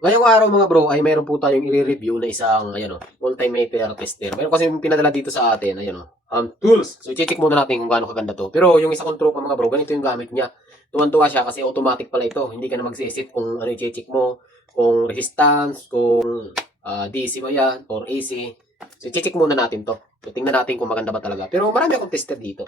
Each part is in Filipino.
Ngayong araw mga bro ay meron po tayong i-review na isang ayan o, multimeter tester. Meron kasi pinadala dito sa atin, ayan o, um, tools. So i-check muna natin kung gaano kaganda to. Pero yung isa kong tropa mga bro, ganito yung gamit niya. Tuwan-tuwa siya kasi automatic pala ito. Hindi ka na magsisip kung ano i-check mo, kung resistance, kung ah, DC ba yan, or AC. So i-check muna natin to. So tingnan natin kung maganda ba talaga. Pero marami akong tester dito.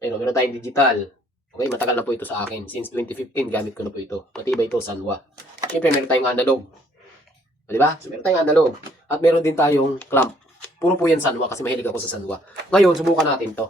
Ayun o, meron tayong digital. Okay, matagal na po ito sa akin. Since 2015, gamit ko na po ito. Matibay ito, Sanwa. Siyempre, meron tayong analog. Di ba? So, meron tayong analog. At meron din tayong clamp. Puro po yan Sanwa kasi mahilig ako sa Sanwa. Ngayon, subukan natin to.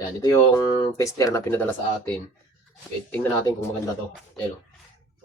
Yan, ito yung tester na pinadala sa atin. Okay, tingnan natin kung maganda to. Yan o.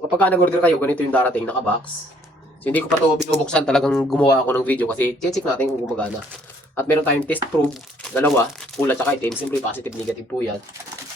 Kapag ka nag-order kayo, ganito yung darating, naka-box. So, hindi ko pa to binubuksan. Talagang gumawa ako ng video kasi check natin kung gumagana. At meron tayong test probe, dalawa, pula tsaka itim. Siyempre, positive, negative po yan.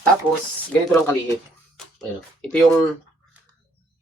Tapos, ganito lang kaliit. Ayun. Ito yung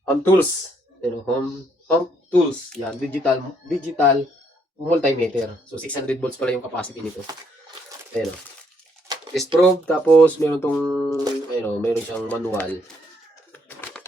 home tools. Ayun, home, home tools. Yan, digital, digital multimeter. So, 600 volts pala yung capacity nito. Ayun. Test probe, tapos meron tong, ayun, meron siyang manual.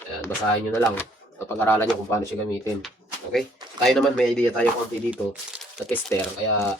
Ayan, basahin nyo na lang. Kapag-aralan nyo kung paano siya gamitin. Okay? Tayo naman, may idea tayo konti dito sa tester. Kaya,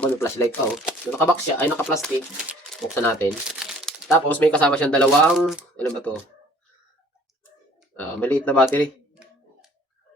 may flashlight pa, oh. So, nakabox siya, ay naka-plastic. Buksan natin. Tapos may kasama siyang dalawang, ano ba to? Ah, maliit na battery.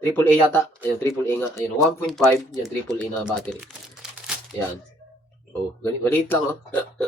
Triple A yata. Ayun, triple A nga. Ayun, 1.5. Yan, triple A na battery. Yan. Oh. Maliit lang, oh.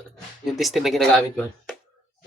yung testing na ginagamit ko.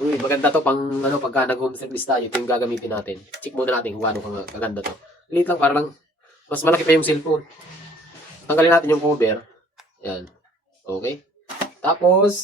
Uy, maganda to pang, ano, pagka nag-home service tayo, ito yung gagamitin natin. Check muna natin kung kang- kaganda to. Maliit lang, parang mas malaki pa yung cellphone. Tanggalin natin yung cover. Yan. Okay. Tapos,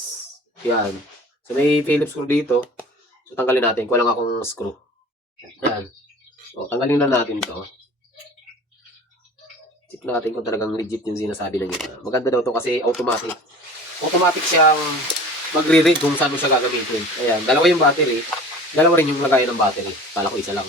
yan. So may Phillips screw dito. So tanggalin natin. Kulang akong screw. Yan. So tanggalin na natin to. Check natin kung talagang legit yung sinasabi ng iba. Maganda daw to kasi automatic. Automatic siyang magre-read kung saan mo siya gagamitin. Ayan. Dalawa yung battery. Dalawa rin yung lagayan ng battery. Kala ko isa lang.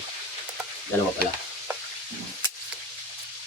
Dalawa pala.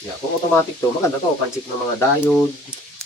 Yeah, kung automatic to, maganda to. Panchik ng mga diode.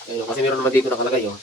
Ayun, kasi meron naman dito nakalagay, oh.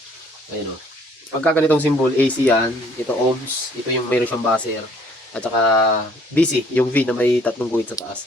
Ayun, oh. Pagka ganitong symbol, AC yan, ito ohms, ito yung meron siyang buzzer, at saka DC, yung V na may tatlong guhit sa taas.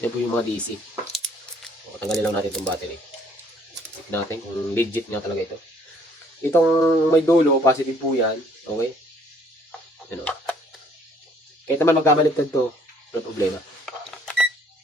Yan po yung mga DC. O, tanggalin lang natin itong battery. Check natin kung legit nga talaga ito. Itong may dulo, positive po yan. Okay? Yan o. Kahit naman magkamaligtad to, wala problema.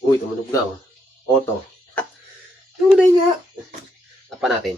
Uy, tumunog na oh. Auto. Tunay nga. Takpan natin.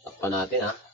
Takpan natin ha.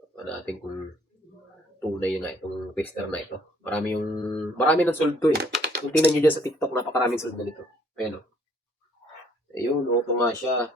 Takpan natin kung tunay nga itong tester na ito. Marami yung, marami ng sold to eh. Kung tingnan nyo dyan sa TikTok, napakaraming sold na nito. Ayan o. Ayun, auto nga siya.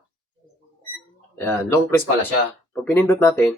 Ayan, long press pala siya. Pag pinindot natin,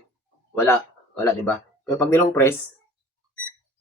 wala. Wala, di ba? Pero pag nilong press,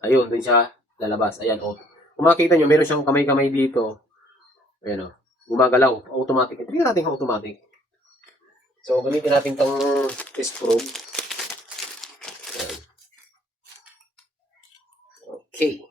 ayun, dun siya lalabas. Ayan, oh. Kung makikita nyo, meron siyang kamay-kamay dito. Ayan, oh. Gumagalaw. Automatic. Tingnan natin kung automatic. So, gamitin natin tong test probe. Okay.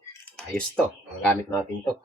Ayos to. Gamit natin to.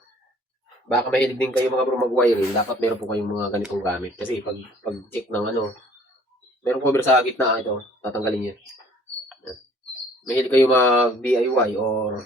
Baka mahilig din kayo mga bro mag-wiring. Dapat meron po kayong mga ganitong gamit. Kasi pag, pag check ng ano, meron cover sa gitna ito. Tatanggalin niya. Mahilig kayo mag-DIY or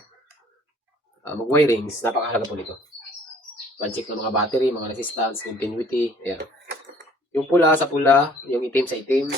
uh, mag-wirings, napakahalaga po nito. Pan-check ng mga battery, mga resistance, continuity, ayan. Yung pula sa pula, yung itim sa itim.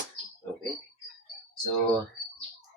Okay. So,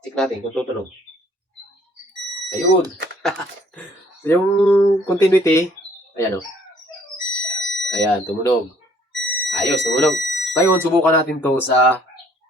check natin kung tutunog. Ayun. so, yung continuity, ayan o. Ayan, tumunog. Ayos, tumunog. Ngayon, subukan natin to sa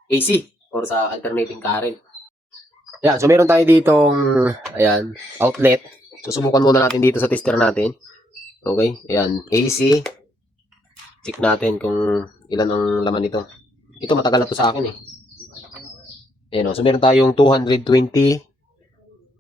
AC or sa alternating current. Ayan, so meron tayo ditong, ayan, outlet. Susubukan muna natin dito sa tester natin. Okay, ayan, AC. Check natin kung ilan ang laman nito. Ito, matagal na to sa akin eh. Ayan, o, so meron tayong 220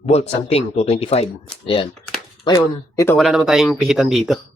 volt something, 225. Ayan. Ngayon, ito, wala naman tayong pihitan dito.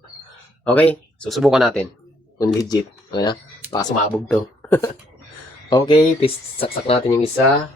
Okay, so subukan natin kung legit. Ayan, baka sumabog to. okay, tis- saksak natin yung isa.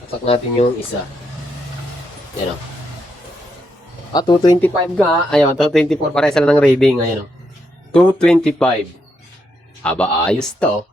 Saksak natin yung isa. Yan o. Ah, 225 nga. Ayun, 224. Pare sila ng rating. Ayan o. 225. Aba, ayos to.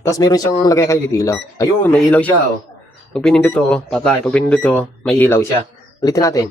Tapos meron siyang lagay kayo dito ilaw. Ayun, may ilaw siya oh. Pag pinindot to, patay. Pag pinindot to, may ilaw siya. Ulitin natin.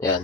Ayan.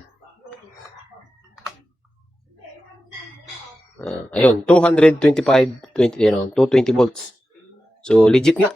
Ah, ayun, 225, 20, you know, 220 volts. So, legit nga.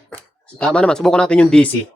Tama naman, subukan natin yung DC.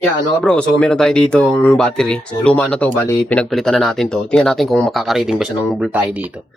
Yan, mga bro, so meron tayo ditong battery. So, luma na to, bali, pinagpalitan na natin to. Tingnan natin kung makaka-rating ba siya ng voltahe dito.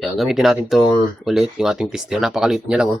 Yan, gamitin natin tong ulit, yung ating tester. Napakaliit niya lang, oh.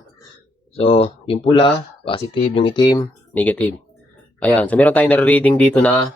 So, yung pula, positive, yung itim, negative. Ayan, so meron tayong nare-reading dito na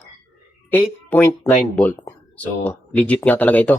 8.9 volt. So, legit nga talaga ito.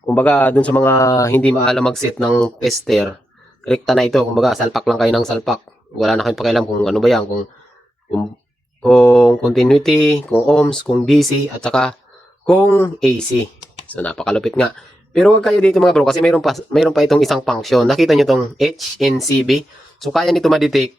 Kumbaga, dun sa mga hindi maalam mag-set ng tester, rekta na ito. Kumbaga, salpak lang kayo ng salpak. Wala na kayong pakialam kung ano ba yan, kung, kung, kung continuity, kung ohms, kung DC, at saka kung AC. So, napakalupit nga. Pero wag kayo dito mga bro, kasi mayroon pa, mayroon pa itong isang function. Nakita nyo itong HNCB. So, kaya nito ma-detect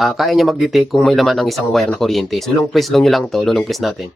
Ah, kaya niya mag-detect kung may laman ang isang wire na kuryente. So, long press lang nyo lang to. Lulong press natin.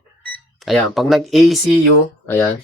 Ayan. Pag nag-ACU, ayan.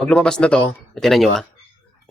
Pag lumabas na to, tinan nyo ah.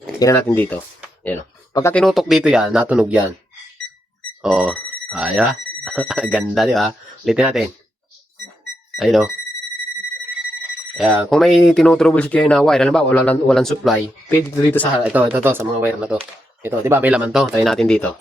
Tingnan natin dito. Ayan. Pagka tinutok dito yan, natunog yan. Oo. Aya. Ganda, di ba? Ulitin natin. Ayun o. Ayan. Kung may tinutroubleshoot kayo na wire, halimbawa, walang, walang supply, pwede dito, dito sa, ito, ito, to, sa mga wire na to. Ito, di ba? May laman to. Tayo natin dito.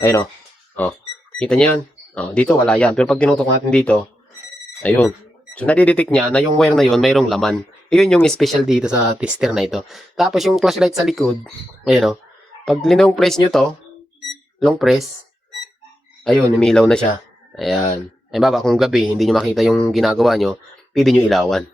Ayun o. Oh. Kita niyo yan? Oh, dito wala yan. Pero pag tinutok natin dito, ayun. So, nadidetect niya na yung wire na yun mayroong laman. Yun yung special dito sa tester na ito. Tapos yung flashlight sa likod, ayun o. Pag linong press nyo to, long press, ayun, umilaw na siya. Ayan. Ay baba, kung gabi, hindi nyo makita yung ginagawa nyo, pwede nyo ilawan.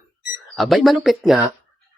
Abay, malupit nga.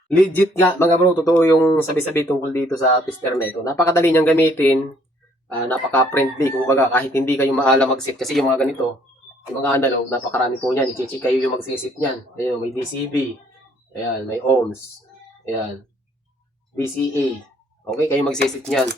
Legit nga, mga bro, totoo yung sabi-sabi tungkol dito sa tester na ito. Napakadali niyang gamitin ah, napaka-friendly. Kung baga, kahit hindi kayo maalam mag-set, kasi yung mga ganito, yung mga analog, napakarami po niyan. I-check kayo yung mag-set niyan. Ayun, may DCB. Ayan, may ohms. Ayan. DCA. Okay, kayo mag-set niyan.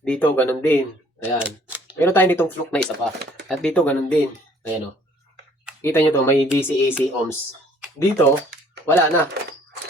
Dito, ganun din. Ayan. Meron tayo ditong fluke na isa pa. At dito, ganun din. Ayan o. Kita nyo to, may DCAC ohms. Dito, wala na.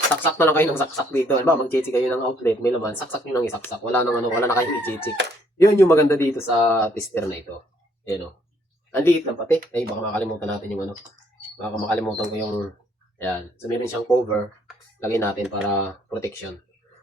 Saksak na lang kayo ng saksak dito. Alam mag-check kayo ng outlet, may laman, saksak nyo ng isaksak. Wala nang ano, wala na kayong i-check. Yun yung maganda dito sa tester na ito. Ayan o. Ang liit lang pati. Ay, baka makalimutan natin yung ano. Baka makalimutan ko yung... Ayan. So, meron siyang cover. Lagay natin para protection.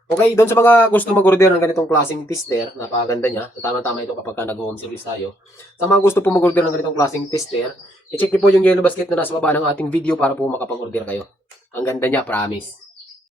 Okay, doon sa mga gusto mag-order ng ganitong klaseng tester, napakaganda niya. So, tama-tama ito kapag ka nag-home service tayo. Sa mga gusto po mag-order ng ganitong klaseng tester, i-check niyo po yung yellow basket na nasa baba ng ating video para po makapag-order kayo. Ang ganda niya, promise.